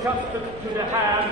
cuts to, the hand,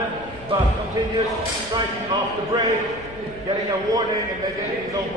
but continues striking off the break, getting a warning and then getting his own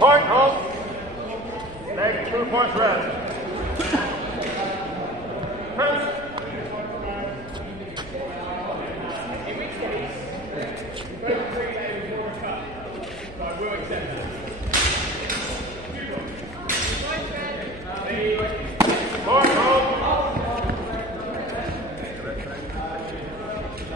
Point, hold. Make two points red.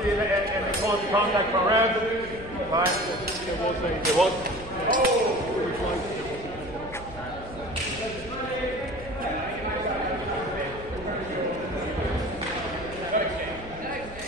Any, any close contact for red. There was a, there.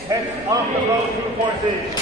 Heads off the low, two points each.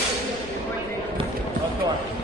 Let's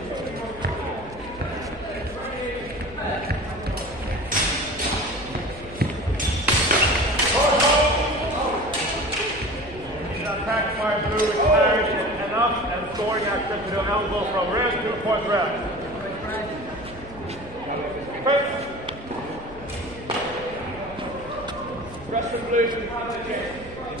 Rest of blue to the counter check. I'm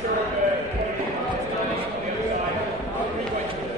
sure uh, the other side. Three points to the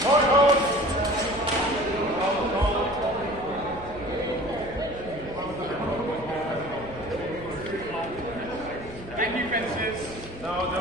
Point hold. Thank you, fences. No, there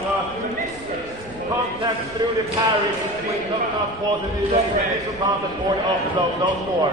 through the parry between not enough positive initial contact or off the blow, no score.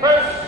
First.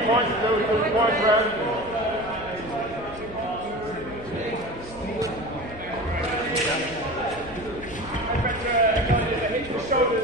Three points blue, two points red.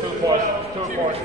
Two points, two points.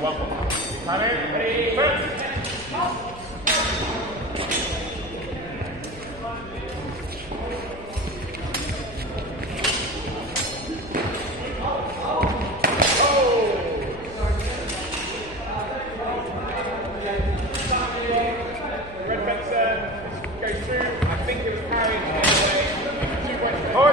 One point. Ready? First.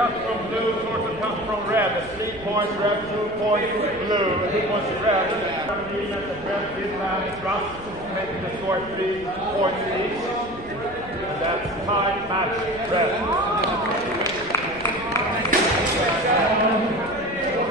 comes from blue, Torture comes from red. Three points, red, two points, blue. He was red. The red did time drops, making the score three points each. That's tied match red.